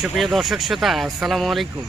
সুপ্রিয় দর্শক শ্রোতা, আসসালামু আলাইকুম।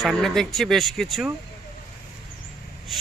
সামনে দেখছি বেশ কিছু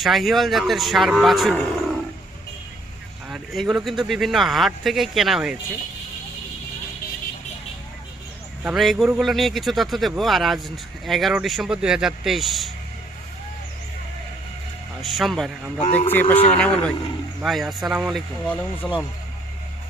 শাহিওয়াল জাতের সার বাছুর। আর এগুলো কিন্তু বিভিন্ন হাট থেকেই কেনা হয়েছে। তারপরে এই গরুগুলো নিয়ে কিছু তথ্য দেব। আর আজ এগারো ডিসেম্বর দুই হাজার তেইশ সোমবার আমরা দেখছি এ পাশে এনামুল ভাই। ভাই, আসসালামু আলাইকুম। ওয়ালাইকুম সালাম।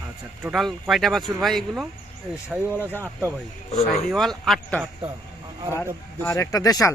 আচ্ছা টোটাল কয়টা বাছুর ভাই এগুলো? এই শাহিওয়াল আছে আটটা ভাই। শাহিওয়াল আটটা। আটটা। আর একটা দেশাল?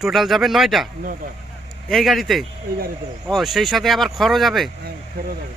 টোটাল যাবে নয়টা? এই গাড়িতে? এই গাড়িতে। ও সেই সাথে আবার খরচ যাবে? হ্যাঁ যাবে।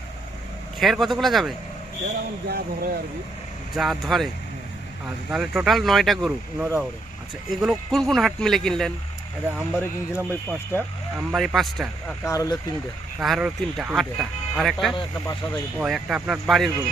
খের কতগুলো যাবে? যা ধরে আর কি। যা ধরে। আচ্ছা তাহলে টোটাল নয়টা গরু? নটা করে। আচ্ছা এগুলো কোন কোন হাট মিলে কিনলেন? এটা আমবারে কিনছিলাম ভাই পাঁচটা। আমবাড়ি পাঁচটা। আর কার হলে তিনটে। কাহারও তিনটা আটটা। আর একটা? আর একটা বাসা থেকে ও একটা আপনার বাড়ির গরু।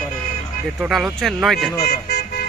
যে টোটাল হচ্ছে নয়টা। নটা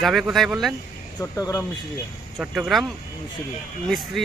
যাবে কোথায় বললেন? চট্টগ্রাম মিশরিয়া। চট্টগ্রাম মিশরিয়া। মিস্ত্রি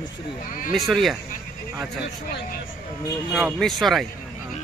মিশরিয়া। মিশরিয়া। আচ্ছা আচ্ছা। মিশরাই।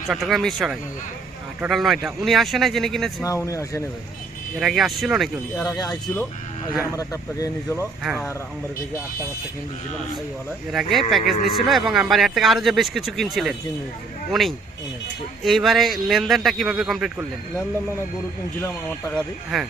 চট্টগ্রাম মিশরাই। টোটাল নয়টা। উনি আসে নাই জেনে কিনেছে না উনি আসেনি ভাই। এর আগে আসছিল নাকি উনি? এর আগে আইছিল। হ্যাঁ। আমার একটা প্যাকেজ নিয়েছিল হ্যাঁ। আর আমার থেকে আটটা বাচ্চা কিনে শাহিওয়ালায় এর আগে প্যাকেজ নিছিল এবং আমবাড়ি হাট থেকে আরও যে বেশ কিছু কিনছিলেন। কিনে দিয়েছিলাম উনি। এইবারে লেনদেনটা কীভাবে কমপ্লিট করলেন? লেনদেন মানে গরু কিনছিলাম আমার টাকা দিয়ে। হ্যাঁ।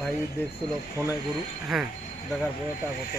ভাই দেখছিল ফোনে গরু। হ্যাঁ। দেখার পরে টাকা কত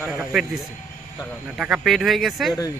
টাকা পেড দিছে। টাকা না টাকা পেড হয়ে গেছে। হয়ে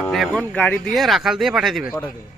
আপনি এখন গাড়ি দিয়ে রাখাল দিয়ে পাঠিয়ে দিবেন। কটা দেবে।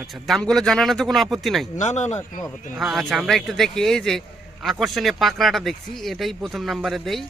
আচ্ছা দামগুলো জানানো তো কোনো আপত্তি নাই? না না না কোনো আপত্তি নেই। হ্যাঁ আচ্ছা আমরা একটু দেখি এই যে আকর্ষণীয় পাকড়াটা দেখছি এটাই প্রথম নাম্বারে দেই।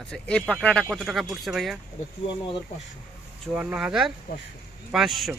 আচ্ছা এই পাকড়াটা কত টাকা পড়ছে ভাইয়া? এটা চুয়ান্ন হাজার পাঁচশো। চুয়ান্ন হাজার পাঁচশো। পাঁচশো।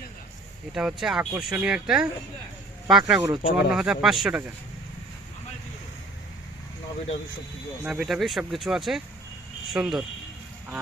এটা হচ্ছে আকর্ষণীয় একটা পাকড়া গরু চুয়ান্ন হাজার পাঁচশো টাকা। নাভি টাভি সব কিছু আছে সুন্দর।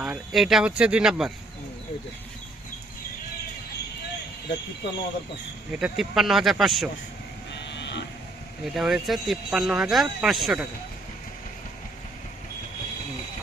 আর এটা হচ্ছে দুই নাম্বার। এইটা। এটা তিপ্পান্ন হাজার পাঁচশো। এটা হয়েছে তিপ্পান্ন হাজার পাঁচশো টাকা।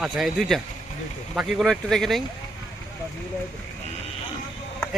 আচ্ছা এই দুইটা। বাকিগুলো একটু দেখে নেই?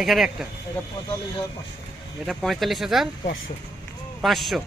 এখানে একটা। এটা পঁয়তাল্লিশ হাজার পাঁচশো। পাঁচশো।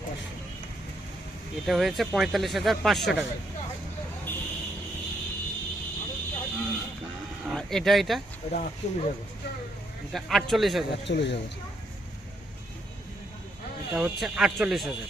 এটা হয়েছে পঁয়তাল্লিশ হাজার পাঁচশো টাকা। আর এটা এটা? এটা আটচল্লিশ হাজার। এটা আটচল্লিশ হাজার। আটচল্লিশ হাজার। এটা হচ্ছে আটচল্লিশ হাজার।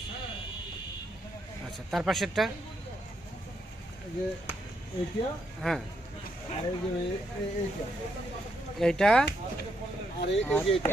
আচ্ছা তার পাশেরটা? এইটা হ্যাঁ। এইটা।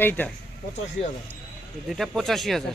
এইটা? পঁচাশি হাজার। দুইটা পঁচাশি হাজার।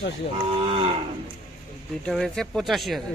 দুইটা হয়েছে পঁচাশি হাজার।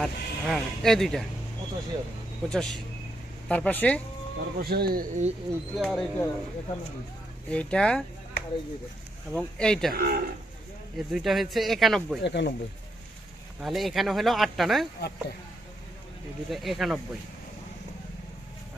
আর হ্যাঁ এই দুইটা। পঁচাশি তার পাশে? এই এইটা আর এইটা একানব্বই। এইটা আর এবং এইটা। এই দুইটা হয়েছে একানব্বই। একানব্বই। তাহলে এখানে হলো আটটা না? আটটা। এই দুইটা একানব্বই।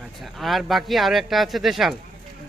আচ্ছা আর বাকি আরও একটা আছে দেশাল?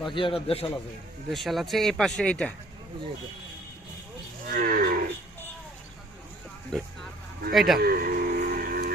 বাকি একটা দেশাল আছে। দেশাল আছে এই পাশে এইটা। এইটা।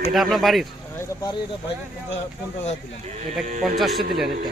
এটা আপনার বাড়ির? এটা বাড়ি এটা ভাইকে পঞ্চাশ পঞ্চাশ হাজার দিলাম এটা পঞ্চাশে দিলেন এটা।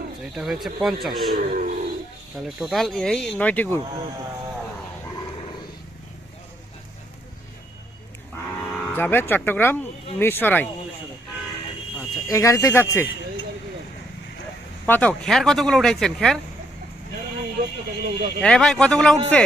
আচ্ছা, এটা হয়েছে পঞ্চাশ। তাহলে টোটাল এই নয়টি গরু যাবে চট্টগ্রাম মিশরাই আচ্ছা এই গাড়িতে যাচ্ছে? কত খের কতগুলো উঠাইছেন? খ্যার এ ভাই কতগুলো উঠছে?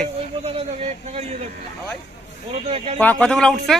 কতগুলো উঠছে?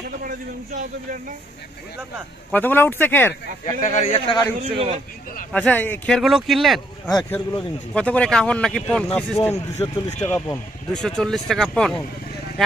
কতগুলো উঠছে খের? একটা গাড়ি একটা গাড়ি উঠছে আচ্ছা এই খেরগুলো কিনলেন? হ্যাঁ খেরগুলো কিনছি। কত করে কাহন নাকি পন? দুশো চল্লিশ টাকা পন। দুশো চল্লিশ টাকা পন।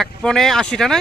এক পনে আশিটা না?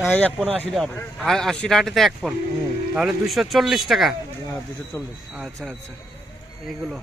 হ্যাঁ এক পনে আশি টাকা আর আশি টাকাতে এক পন। তাহলে দুশো চল্লিশ টাকা। হ্যাঁ দুশো চল্লিশ। আচ্ছা আচ্ছা। এগুলো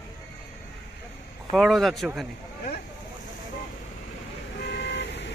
খড়ও যাচ্ছে ওখানে।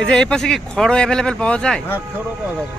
এই যে এই পাশে কি খড়ও অ্যাভেলেবেল পাওয়া যায়? হ্যাঁ খড়ও পাওয়া যাবে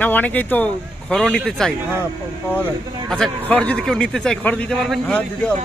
না অনেকেই তো খড়ও নিতে চাই হ্যাঁ পাওয়া যায়। আচ্ছা খড় যদি কেউ নিতে চায় খড় দিতে পারবেন কি? হ্যাঁ দিতে পারব।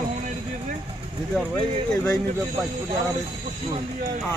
দিতে পারব। এই ভাই নিবে বাইশ কোটি আকারে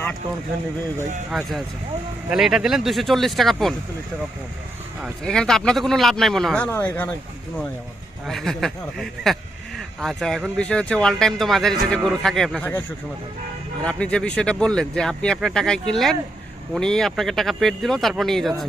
আট টন খেয়ে নিবে এই ভাই। আচ্ছা আচ্ছা। তাহলে এটা দিলেন দুশো চল্লিশ টাকা পন। চল্লিশ টাকা পণ আচ্ছা এখানে তো আপনাদের কোনো লাভ নাই মনে হয়। না এখানে কিছু নয় আমার। আর। আচ্ছা এখন বিষয় হচ্ছে অল টাইম তো মাঝারি সাথে গরু থাকে আপনার থাকে সাথে সবসময় থাকে। আর আপনি যে বিষয়টা বললেন যে আপনি আপনার টাকায় কিনলেন উনি আপনাকে টাকা পেট দিল তারপর নিয়ে যাচ্ছে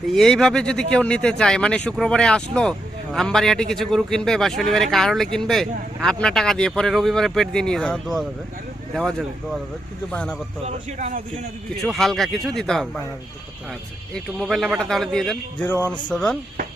তো এইভাবে যদি কেউ নিতে চায় মানে শুক্রবারে আসলো আমবাড়িহাটি কিছু গরু কিনবে বা শনিবারে কাহারলে কিনবে আপনার টাকা দিয়ে পরে রবিবারে পেট দিয়ে নিয়ে হ্যাঁ যাবে দেওয়া যাবে। দেওয়া যাবে? দেওয়া যাবে। বায়না করতে হবে। কিছু হালকা কিছু দিতে হবে। আচ্ছা একটু মোবাইল নাম্বারটা তাহলে দিয়ে দেন। Zero one seven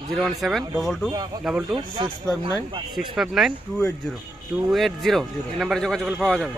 zero one seven double two double two six five nine six five nine two eight zero. Two eight zero. এই নাম্বারে যোগাযোগ পাওয়া যাবে।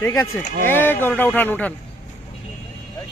ঠিক আছে? এই গরুটা উঠান উঠান।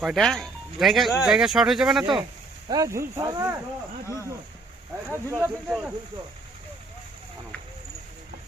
কয়টা? জায়গা জায়গা শর্ট হয়ে যাবে না তো?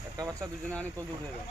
একটা বাচ্চা দুজনে আনি তো দূরে যাবে।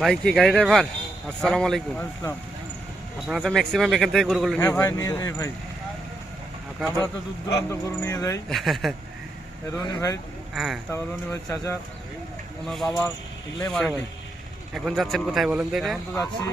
ভাই কি গাড়ি ড্রাইভার? আসসালামু আলাইকুম। আপনারা তো ম্যাক্সিমাম এখান থেকে গরুগুলো নিয়ে হ্যাঁ ভাই যান। নিয়ে যাই ভাই। আমরা তো দূর দূরান্ত গরু নিয়ে যাই। রনি ভাই হ্যাঁ। তারপর রনি ভাই চাচা ওনার বাবা এগুলাই মারাঠি এখন যাচ্ছেন কোথায় বলেন তো এটা? এখন তো যাচ্ছি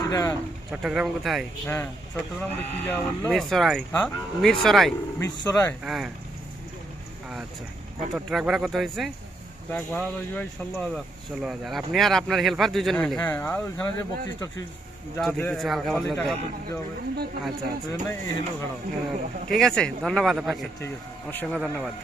চিটাগাং। চট্টগ্রাম কোথায়? হ্যাঁ চট্টগ্রামে কি যাওয়া বলল? মিরসরাই। হ্যাঁ? মিরসরাই? মিশ্রায় হ্যাঁ। আচ্ছা কত ট্রাক ভাড়া কত হয়েছে? ট্রাক ভাড়া রয়েছে ভাই ষোলো হাজার। ষোলো হাজার। আপনি আর আপনার হেল্পার দুজন মিলে? হ্যাঁ আর ওইখানে যে বকশিস টকশিস আচ্ছা আচ্ছা। হ্যাঁ, ঠিক আছে ধন্যবাদ আপনাকে। ঠিক আছে। অসংখ্য ধন্যবাদ।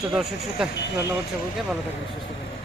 তো দর্শক শ্রোতা ধন্যবাদ সকলকে ভালো থাকবেন সুস্থ থাকবেন।